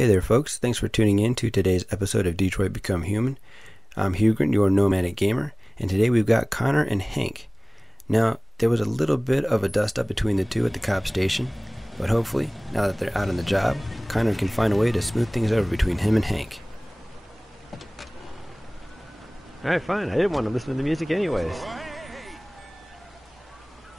Hey there, folks. Thanks for tuning in to today's episode of Detroit Become Human. I'm Hyugren, your nomadic gamer, and today we've got Connor and Hank. Now, there was a little bit of a dust up between the two at the cop station, but hopefully, now that they're out on the job, Connor can find a way to smooth things over between him and Hank. Alright, fine. I didn't want to listen to the music anyways. Oh,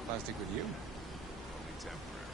Plastic with you? Only temporary.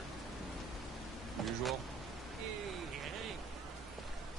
Usual? How you doing, man? Yeah, sick. You're a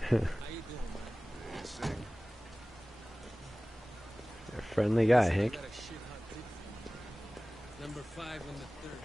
friendly guy, Hank. I got a shit hot tip for you. Number five on the third.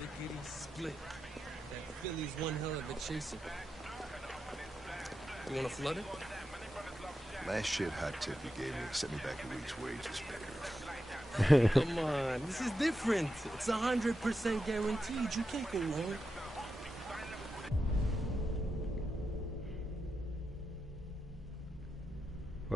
Lickety split. That Philly's one hell of a chaser. You wanna flood it? Last shit hot tip you gave me sent me back a week's wages, Pickers. Come on, this is different. It's a hundred percent guaranteed. You can't go wrong.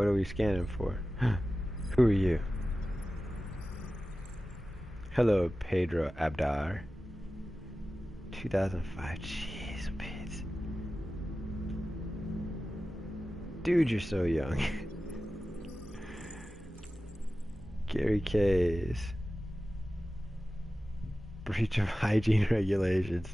What are we scanning for? Who are you? Hello, Pedro Abdar. 2005. Jeez, Pete. Dude, you're so young. Gary Case. Breach of hygiene regulations.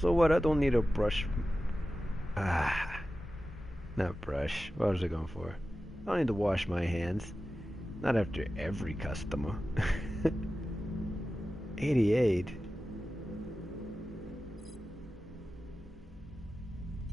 So what? I don't need a brush. Ah. Not brush. What was I going for? I don't need to wash my hands. Not after every customer. 88.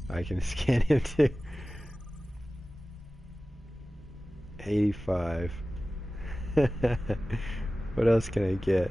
I can scan him too. 85. what else can I get?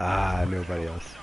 Ah, nobody else.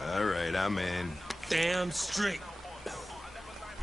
All right, I'm in. Damn straight.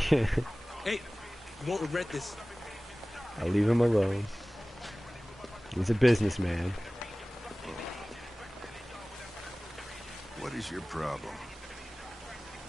Hey, you won't regret this. I'll leave him alone. He's a businessman. What is your problem?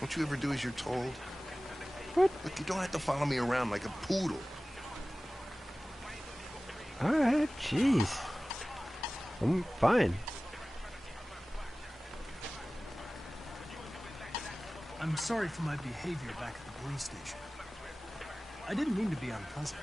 Don't you ever do as you're told? What? Look, you don't have to follow me around like a poodle. Alright, jeez. I'm fine. I'm sorry for my behavior back at the police station. I didn't mean to be unpleasant.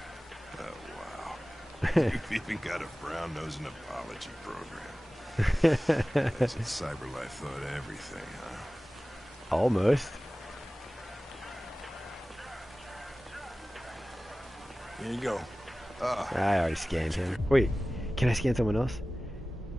Oh, wow. You've even got a brown-nosing apology program. That's what CyberLife thought of everything, huh? Almost. Here you go. Ah, I already scanned him. Wait, can I scan someone else?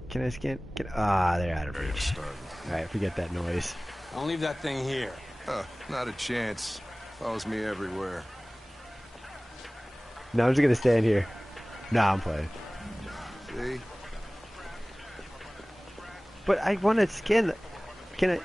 Can I scan? Can, ah, they're out of ready reach. Alright, forget that noise. I'll leave that thing here. Huh, not a chance. Follows me everywhere. No, I'm just gonna stand here. Nah, I'm playing. See? But I want to scan the. Can I?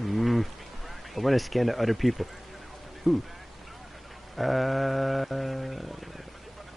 Mm, I want to scan the other people. Ooh. Uh.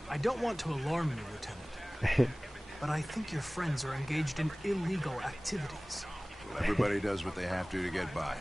I don't want to alarm you, Lieutenant, but I think your friends are engaged in illegal activities. Well, everybody does what they have to to get by.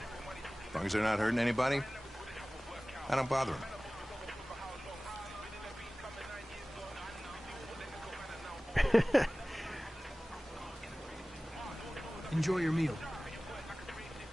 As long as they're not hurting anybody, I don't bother them. Enjoy your meal.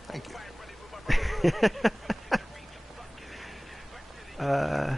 Thank you. uh.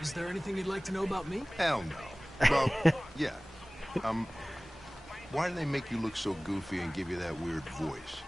Is there anything you'd like to know about me? Hell no. Well, yeah. Um, why do they make you look so goofy and give you that weird voice?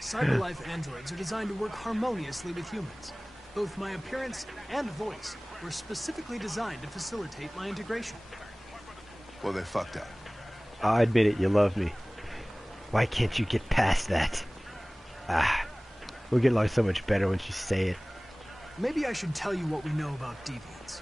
Cyberlife androids are designed to work harmoniously with humans. Both my appearance and voice were specifically designed to facilitate my integration. Well, they fucked up. I admit it, you love me. Why can't you get past that? Ah. We'll get along so much better once you say it. Maybe I should tell you what we know about deviants.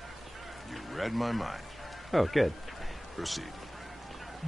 You read my mind. Oh, good. Proceed.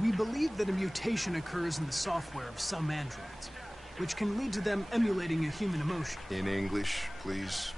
We believe that a mutation occurs in the software of some androids, which can lead to them emulating a human emotion. In English, please.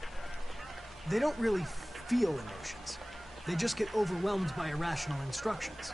They don't really feel emotions. They just get overwhelmed by irrational instructions,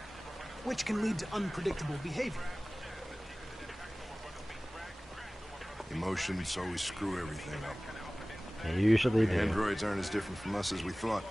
which can lead to unpredictable behavior. Emotions always screw everything up. They usually do. Androids aren't as different from us as we thought.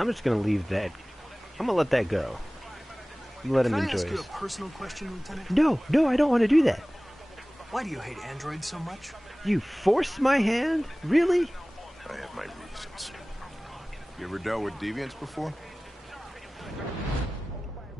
I'm just gonna leave that. I'm gonna let that go. Let him Can I enjoy ask you a personal question, Lieutenant? No, no, I don't want to do that. Why do you hate androids so much? You forced my hand? Really? I have my reasons. You ever dealt with deviants before?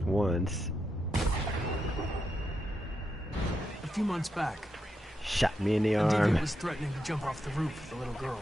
Once. A few months back, Shot me in the a arm. deviant was threatening to jump off the roof with a little girl.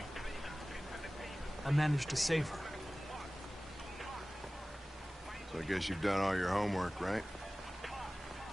I managed to save her. So I guess you've done all your homework, right?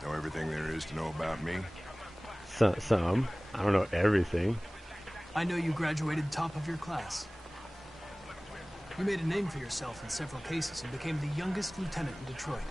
Know everything there is to know about me? So, some. I don't know everything. I know you graduated top of your class. You made a name for yourself in several cases and became the youngest lieutenant in Detroit.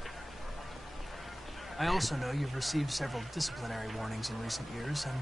I also know you've received several disciplinary warnings in recent years, and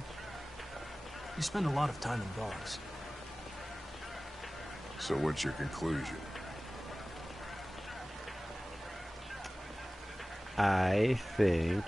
you spend a lot of time in bars. So what's your conclusion? I think.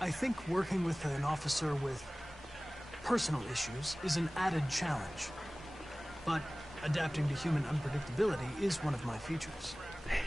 I think working with an officer with personal issues is an added challenge. But adapting to human unpredictability is one of my features.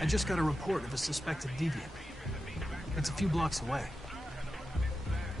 I just got a report of a suspected deviant. It's a few blocks away.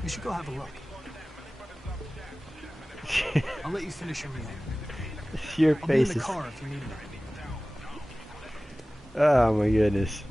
You should go have a look. I'll let you finish your meal. Your I'll be in face the is. car if you need me. Oh my goodness.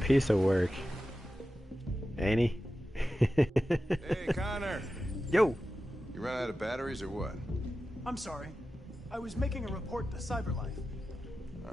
Piece of work. Ain't he? Hey, Connor! Yo! You run out of batteries or what? I'm sorry. I was making a report to CyberLife. Uh.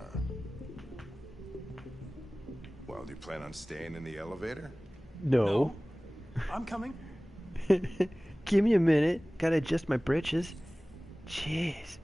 Well, do you plan on staying in the elevator? No. I'm coming. Give me a minute. Gotta adjust my britches. Jeez.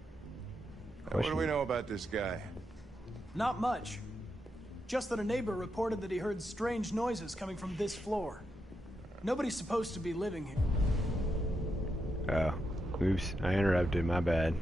What do we know about this guy? Not much. Just that a neighbor reported that he heard strange noises coming from this floor. Nobody's supposed to be living here. Oh. Oops. I interrupted. My bad.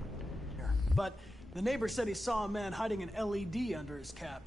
But the neighbor said he saw a man hiding an LED under his cap.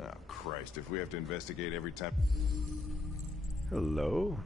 Oh, Christ, if we have to investigate every time Hello?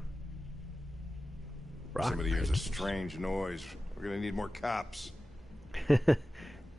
Rock somebody hears a strange noise, we're gonna need more cops.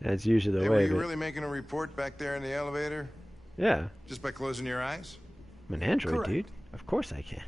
That's usually the Hey, were way. you but- really making a report back there in the elevator? Yeah. Just by closing your eyes? I'm an android, Correct. dude. Of course I can.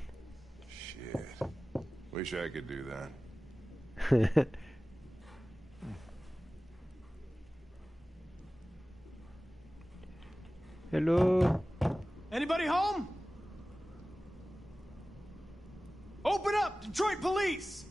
Shit. Wish I could do that. Hello? Anybody home? Open up! Detroit police!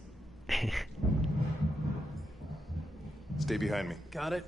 Stay behind me. Got it.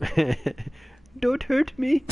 Don't hurt me.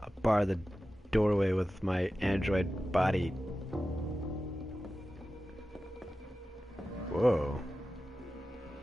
I'll bar the doorway with my android body. Whoa.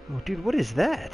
Oh, dude, what is that?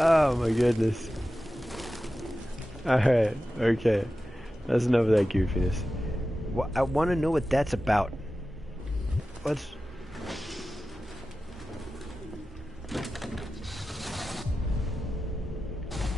oh my goodness. Alright, okay. That's enough of that goofiness. Wha- I want to know what that's about. Let's.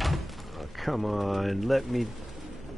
Oh, come on. Let me.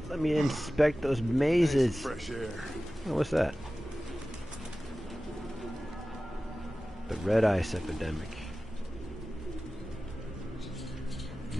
Let me inspect those mazes. Fresh air. Oh, what's that? The red ice epidemic.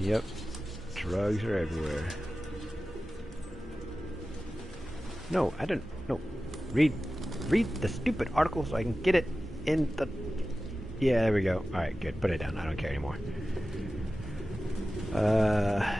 Yep. Drugs are everywhere. No, I didn't. No. Read. Read the stupid article so I can get it in the. Yeah, there we go. Alright, good. Put it down. I don't care anymore. Uh.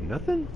Nothing?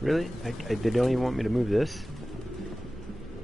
Really? I, I, they don't even want me to move this?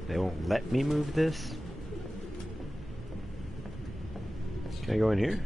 They won't let me move this? Can I go in here?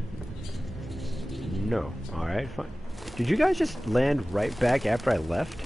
No. Alright, fine. Did you guys just land right back after I left?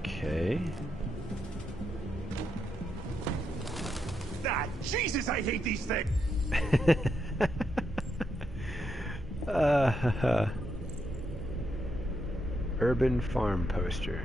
Okay. Ah, Jesus, I hate these things! uh, urban farm poster.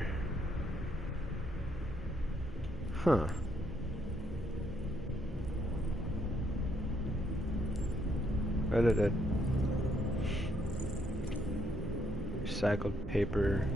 Huh. Uh, da- Recycled paper.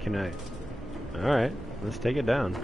Can I? Alright, let's take it down.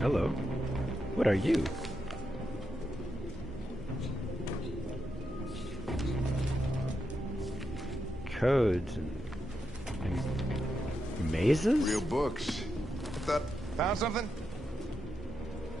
Hello. What are you? Codes and mazes? Real books. Thought, found something?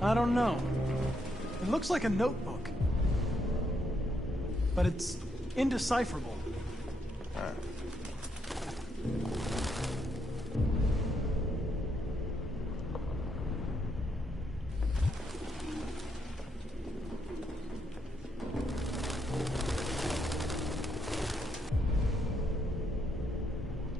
I don't know. It looks like a notebook. But it's indecipherable.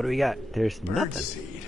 What do we got? There's nothing. Birdseed.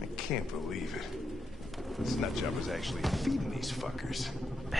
I can't believe it. This nutjob was actually feeding these fuckers.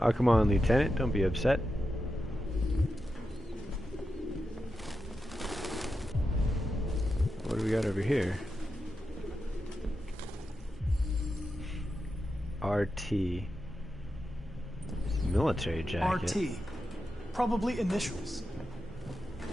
Oh, come on, Lieutenant. Don't be upset. What do we got over here? RT. Military jacket. RT. Probably initials.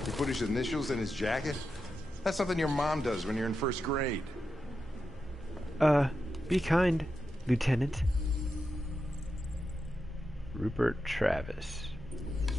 He put his initials in his jacket? That's something your mom does when you're in first grade. Uh, be kind, Lieutenant. Rupert Travis.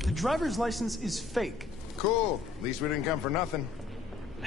The driver's license is fake. Cool. At least we didn't come for nothing.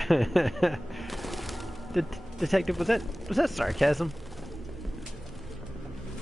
Det detective, was that was that sarcasm?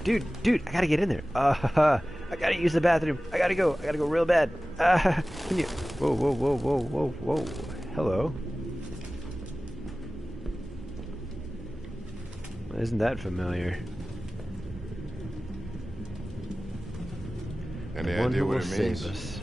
Dude, dude, I gotta get in there. Uh, I gotta use the bathroom. I gotta go. I gotta go real bad. Uh, can you? Whoa, whoa, whoa, whoa, whoa, whoa. Hello. Isn't that familiar? Any The idea what it means? save us.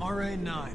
RA9.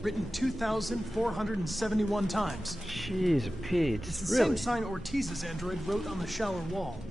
Written 2,471 times. Jeez, Pete. It's the really? same sign Ortiz's android wrote on the shower wall.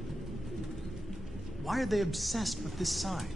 Why are they obsessed with this sign?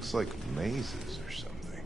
Looks like mazes or something.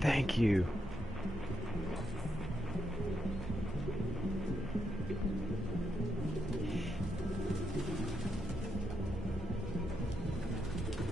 Thank you.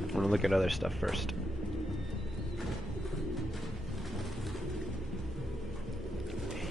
I want to look at other stuff first.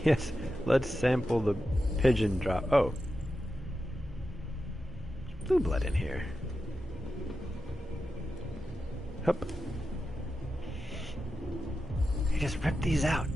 Yes, let's sample the pigeon drop. Oh. Blue blood in here. Hup. He just ripped these out.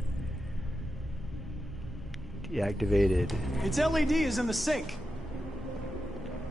Deactivated. Its LED is in the sink.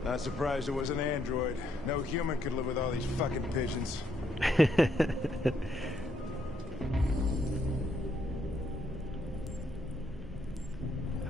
Not surprised it was an android. No human could live with all these fucking pigeons.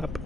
Up.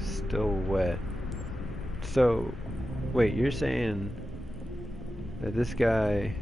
Still wet. So, wait, you're saying that this guy.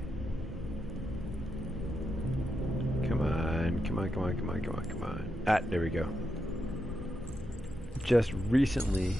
Come on, come on, come on, come on, come on, come on. Ah, there we go. Just recently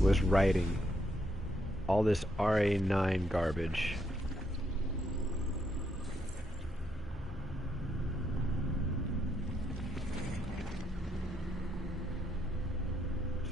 was writing all this RA9 garbage.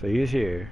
So he's here,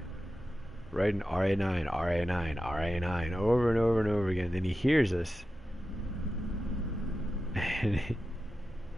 writing RA9, RA9, RA9 over and over and over again. Then he hears us, and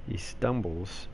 he, stumbles.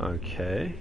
okay.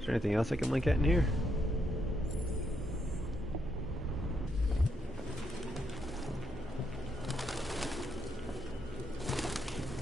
Is there anything else I can link at in here?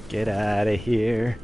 Get out of here.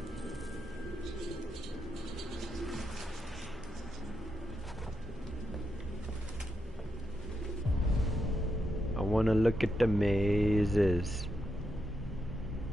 I wanna look at the mazes.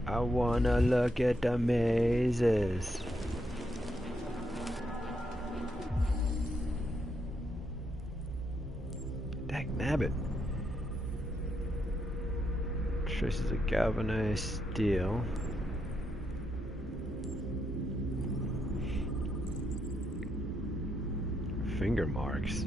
I wanna look at the mazes. Dag nabbit. Traces of galvanized steel. Marks.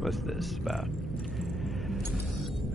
What's this about?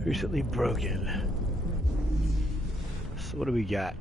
Recently broken. So what do we got?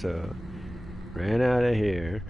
So, ran out of here,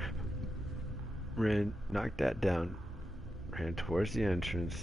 ran, knocked that down, ran towards the entrance,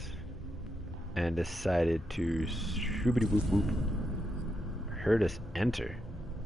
and decided to shoobity. Heard us enter.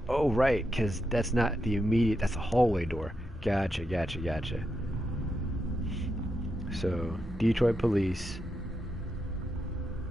Oh, right, because that's not the immediate, that's the hallway door. Gotcha, gotcha, gotcha. So, Detroit police.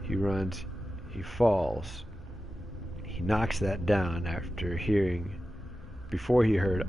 He runs, he falls. He knocks that down after hearing, before he heard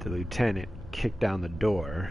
the lieutenant kick down the door.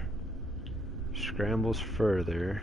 Scrambles further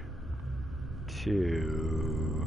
to.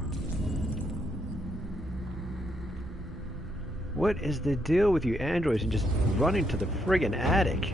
What is the deal with you androids and just running to the friggin' attic?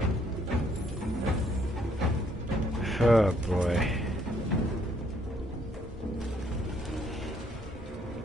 Oh boy.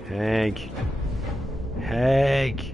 Hank. Hank.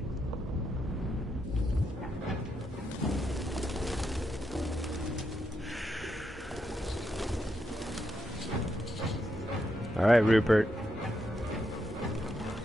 All right, Rupert.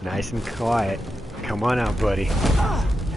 Nice and quiet. Come on out, buddy.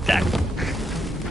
That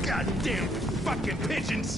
Goddamn fucking pigeons!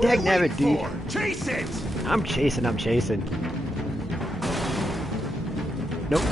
Dag nabbit, dude. For? Chase it! I'm chasing, I'm chasing. Nope.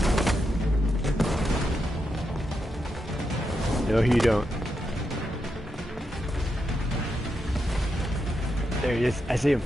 No, you don't. There he is. I see him.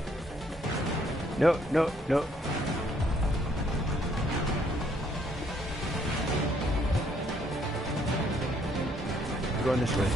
No, no, no. Going this way.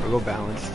We'll go balanced.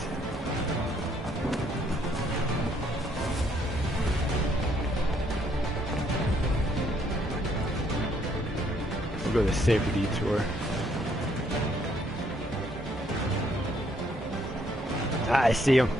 We'll go the safer detour. Ah, I see him.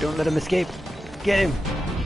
Don't let him escape. Get him.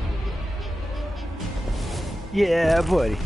Yeah, buddy.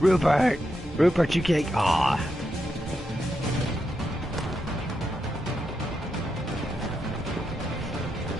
Rupert. Rupert, you can't. Aw.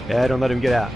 Yeah, don't let him get out.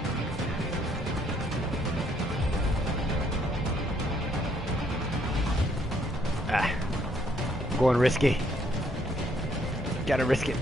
Ah. I'm going risky. Gotta risk it.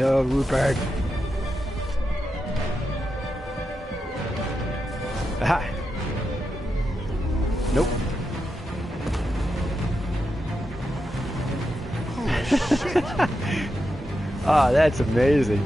No, Rupert. Aha. Nope. Ah, that's amazing.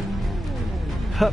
Hup.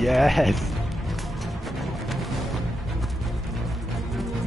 Yes.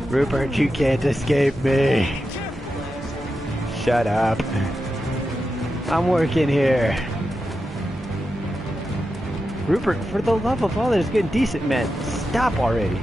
Rupert, you can't escape me. Shut up. I'm working here. Rupert, for the love of all that is good and decent, man, stop already.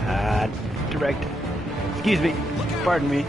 Ah, direct. Excuse me. Pardon me.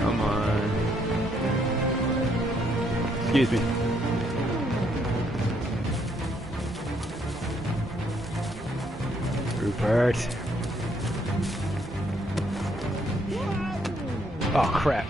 Come on. Excuse me. Rupert. Crap.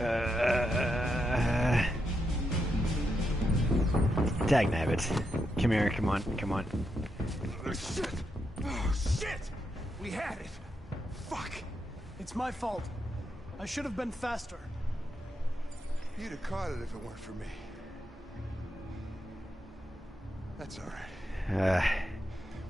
Uh, Dag nabbit. Come here, come on, come on. Oh, shit! Oh, shit! We had it! Fuck! It's my fault. I should have been faster. You'd have caught it if it weren't for me. That's all right. Uh,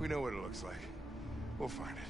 We know what it looks like. We'll find it.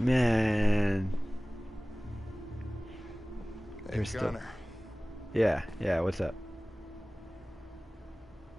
man. Hey, There's still- Yeah, yeah, what's up?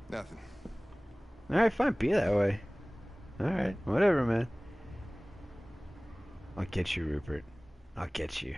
Nothing. Alright, fine, be that way. Alright, whatever, man. I'll get you, Rupert. I'll get you.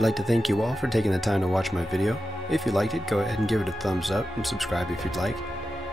I'd like to thank you all for taking the time to watch my video. If you liked it, go ahead and give it a thumbs up and subscribe if you'd like.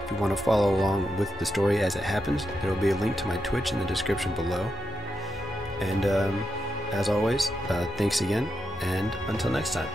If you want to follow along with the story as it happens, there will be a link to my Twitch in the description below. And um, as always, uh, thanks again, and until next time.